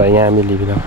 วยงามมีลีพี่น้อง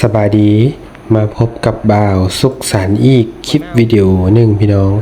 สบายดีมาพบกับบ่าวสุขสันต์อีกคลิปวิดีโอหนึ่งพี่น้อง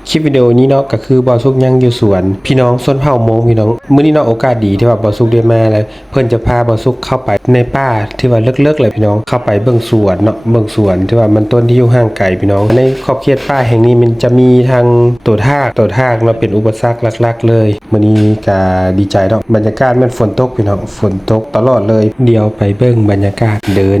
คลิปวิดีโอนี้เนาะก็คือบ่าวสุกยังอยู่สวน พี่น้องส้นเผ่ามงพี่น้องมื้อนี้เนาะโอกาสดีที่ว่าบ่าวสุกได้มาแล้วเพิ่นจะพาบ่าวสุกเข้าไปในป่าที่ว่าเลิกๆเลยพี่น้องเข้าไปเบิ่งสวนเนาะเบิ่งสวนที่ว่ามันต้นที่อยู่ห่างไกลพี่น้อง ในขอบเขตป่าแห่งนี้มันจะมีทางตัวทากตัวทากเนาะเป็นอุปสรรคหลักๆ เลยมื้อนี้ก็ดีใจเนาะบรรยากาศมันฝนตกพี่น้องฝนตกตลอดเลย เดี๋ยวไปเบิ่งบรรยากาศเดิน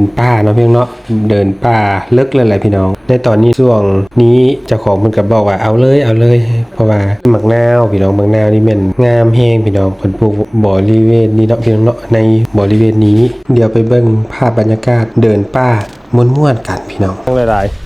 ป่าเนาะพี่น้องเนาะเดินป่าเลิกเลยแหละพี่น้อง ในตอนนี้ช่วงนี้เจ้าของมันก็บอกว่าเอาเลยเอาเลย เพราะว่าหมักนาวพี่น้องหมักนาวนี่แม่นงามแฮงพี่น้องเพิ่นปลูกบริเวณนี้เนาะพี่น้องเนาะในบริเวณนี้ เดี๋ยวไปเบิ่งภาพบรรยากาศเดินป่าม่วนๆกันพี่น้องต้องหลายๆ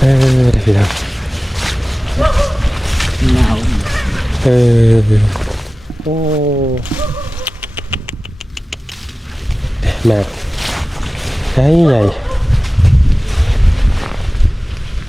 เออเดี๋ยวพี่น้องหนาวเออโอ้แม่ใหญ่ใหญ่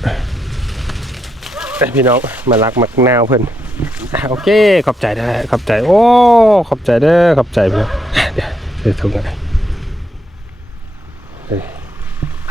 ไป พี่น้องมารักมักนาวเพิ่นอะโอเคขอบใจได้ขอบใจ โอ้ขอบใจเด้อขอบใจเพี่องอะเดี๋ยวเดี๋ยวทุกันเฮ้ย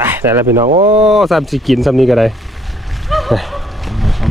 อะได้แล้วพี่น้อง โอ้ซ้ำสิกินซ้ำนี้ก็ได้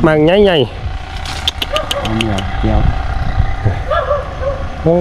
มังใหญ่ใหญ่เหนียวเดียวโอ้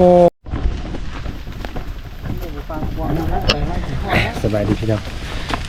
สบายดีพี่น้อง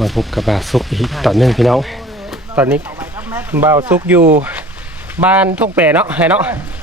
มาพบกับบาวซุกอีกตอเนื่งพี่น้อง ตอนนี้ บ่าวซุกอยู่บ้านทุ่งแปเนาะให้เนาะ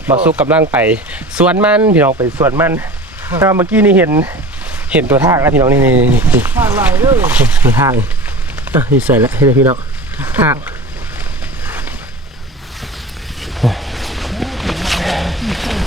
บ่าวซุกกำลังไปสวนมันพี่น้องไปสวนมันแต่ว่าเมื่อกี้นี่เห็นเห็นตัวทากแล้วพี่น้องนี่นี่นี่นี่ข้างไหลเด้อตัวทากอะนี่ใส่แล้วให้เลยพี่น้องทาก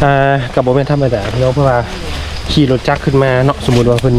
อ่ากับโบเป็นธรรมดาพี่น้องเพราะว่าขี่รถจักรขึ้นมาเนาะสมมุติว่าเพิ่น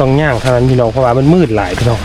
ต้องย่างเท่านั้นพี่น้องเพราะว่ามันมืดหลายพี่น้อง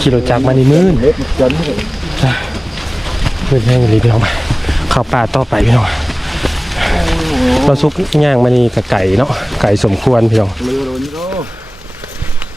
ขี่รถจักรมานี่มืด เล็บจนเพื่อนแห้งเลยพี่น้องเข้าป่าต่อไปพี่น้องเราซุกย่างมานี่กับไก่เนาะไก่สมควรพี่น้อง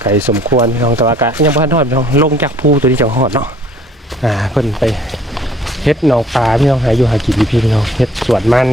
ไก่สมควรพี่น้องแต่ว่ากะยังบ่ทันทอดพี่น้องลงจากภูตัวนี้จังหอดเนาะอ่าเพิ่นไปเฮ็ดหนองปลาพี่น้องหาอยู่หากินพี่พี่น้องเฮ็ดสวนมัน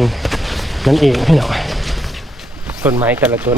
นั่นเองพี่น้องต้นไม้แต่ละต้น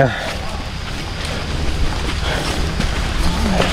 อะ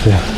เดี๋ยว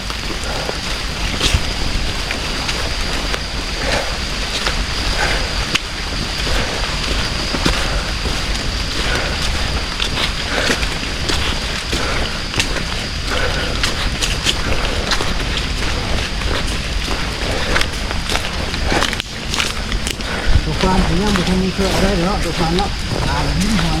ตัวฟานผมยังไม่ทันมี เครื่องอะไรเนาะตัวฟานเนาะอ่าหินหอย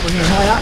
คนเห็นหอยละ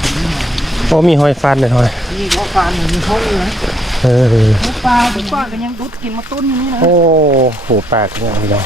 โอ้มีหอยฟันเลยหอยนี่ก็ฟานเหมือนมีเขาเลยนะเออปลาผมปลาก็ยังดุดกินมาต้นอย่างนี้นะโอ้โหปลากเนี่ยพี่น้อง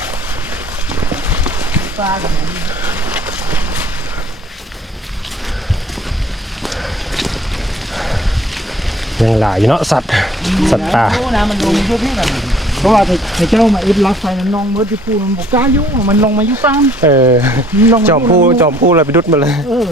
ปลาก็เหมือนยังหลายอยู่เนาะสัตว์สัตว์ป่าโอ้นะมันลงยุบนี่กัน เพราะว่าไอ้เจ้ามาอึดรักไฟนั้นน้องเมื่อที่พูดมันบอกกล้ายุ่งมันลงมายุ่งตามเออมันลงาจอมพูจอมพูเราไปดุดมาเลยเออ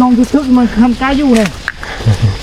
น้องทึกๆมันทำกล้าอยู่เนี่ย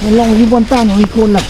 มันลงอยู่บนต้านของอีกคนแหละ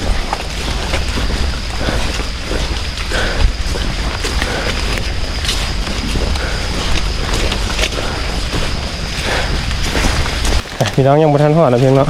อะพี่น้องยังบ่ทันหอดนะเพียงเนาะ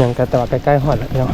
ยังกะแต่ว่าใกล้ๆหอดแล้วพี่น้อง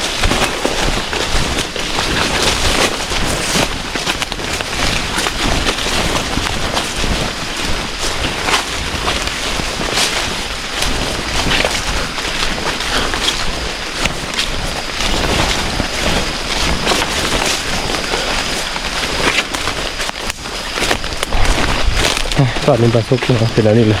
อดนี้นปลาซุกเสร็จแล้วนี่เลย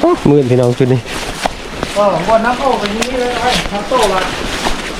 โอ้มืดพี่น้องจุดนี้ก็บ่น้ำโอ้ไปนี่เลยไอ้น้ำโตละ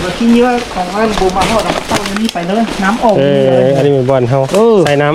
เราที่นี่ว่าของอันบูมาเฮาน้ำโตนี่ไปเลยน้ำโอ้เอออันนี้เป็นบอลเฮาเออใส่น้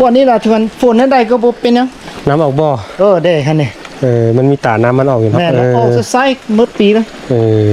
บ่นี่ล่ะชวนฝนนั้นใดก็บ่เป็นหยังำน้ำออกบ่อเออได้คันนี้เออมันมีตาน้ำมันออกอยู่เนาะแม่เอน้ำโอ้อใส่หมดปีเลยเออ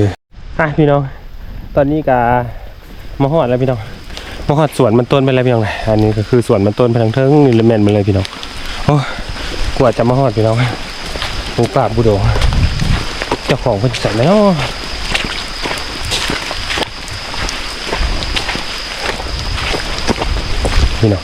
อะพี่น้อง ตอนนี้กามาฮอดแล้วพี่น้องมาฮอดสวนมันต้นไปแล้วพี่น้องอันนี้ก็คือสวนมันต้นไปทางเทิงนี่ละแม่นมาเลยพี่น้องโอ้กว่าจะมาฮอดพี่น้อง หมูป่าบุโด เจ้าของเพิ่นใส่แล้วพี่น้อง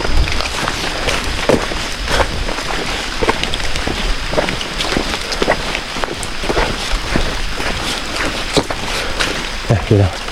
อะพี่น้อง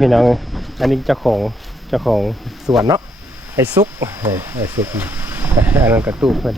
พี่น้อง อันนี้เจ้าของเจ้าของสวนเนาะไอ้ซุกเออไอ้ซุกอะอันนั้นกระตู้เพิ่น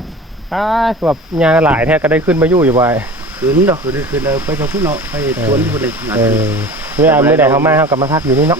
อ่าคือแบบยาหลายแท้ก็ได้ขึ้นมาอยู่อยู่บ่อยคืนดอกคืนคืนเราไปทางพุ่นเนาะไปสวนพุ่นเลยงานเออเมื่อเมื่อใดเขามาเขากลับมาพักอยู่นี่เนาะ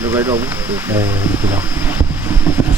เราไปลงเออพี่น้อง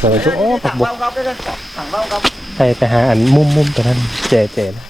สวยจุ๊โอ้ผักบกครับได้สั่งเบ้าครับไปไปหาอันมุมมุมตัวนั้นเจ๋เจ๋นะ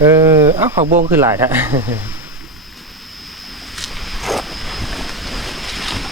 เอออ้าวผักบงคือหลายแท้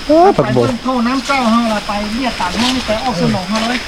เออไปผักบงเบิ่งเข้าน้ำเจ้าเฮาล่ะไปเรียกตัดห้องไปออกสนองเฮาเลย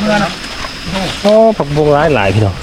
เมื่อน่ะโอ้ผักบงหลายหลายพี่น้อง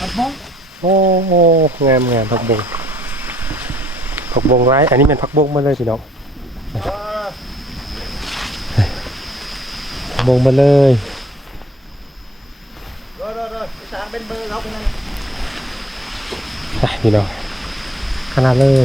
ตัดห้องโอ้โหงามงามผักบงผักบงร้าย อันนี้เป็นผักบงมาเลยพี่น้องผักบงมาเลยเด้อๆๆสารเป็นเบอร์เขาเป็นนั่นไปพี่น้องขนาดเลย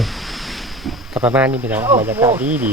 กับประมาณนี้พี่น้องบรรยากาศดีดี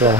ช่วง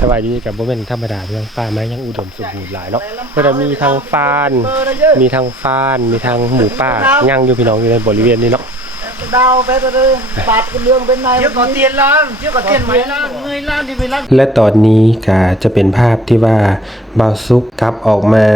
สบายดีกับโมเมนธรรมดาเรื่องป่าไม้ยังอุดมสมบูรณ์หลายเนาะก็จะมีทางฟาน มีทางฟาน มีทางหมูป่าย่างอยู่พี่น้องอยู่ในบริเวณนี้เนาะ ดาวไปตัวเดิมบาดกันเรื่องเป็นนายเที่ยวก่อนเตียนล้านเที่ยวก่อนเตียนไหมล้านเงยล้านที่ไปล้านและตอนนี้ก็จะเป็นภาพที่ว่าบาวซุกกลับออกมา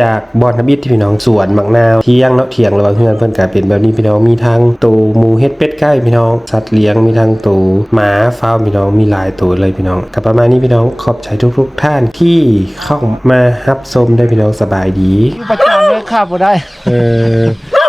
จากบอนทบิดที่พี่น้องสวนมักนาวเที่ยงเนาะเที่ยงระหว่างเพื่อนเพื่อนก็เป็นแบบนี้พี่น้องมีทั้งตูหมูเฮ็ดเป็ดไก่พี่น้องสัตว์เลี้ยงมีทั้งตูหมาเฝ้าพี่น้องมีหลายตัวเลยพี่น้องกับประมาณนี้พี่น้องขอบใจทุก ๆ ท่านที่เข้ามารับชมได้พี่น้องสบายดีอยู่ประจานเลยข้าบ่ได้ เออ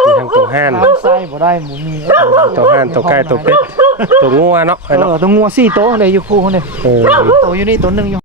มีทั้งตัวห่าน น้ำไส้บ่ได้หมูมีตัวห่านตัวไก่ตัวเป็ดตัวงัวเนาะเอไอ้เนาะอตัวงัวสี่ตัวเลยอยู่คู่เขาเนี่ยเออ ตัวอยู่นี่ตัวหนึ่งอยู่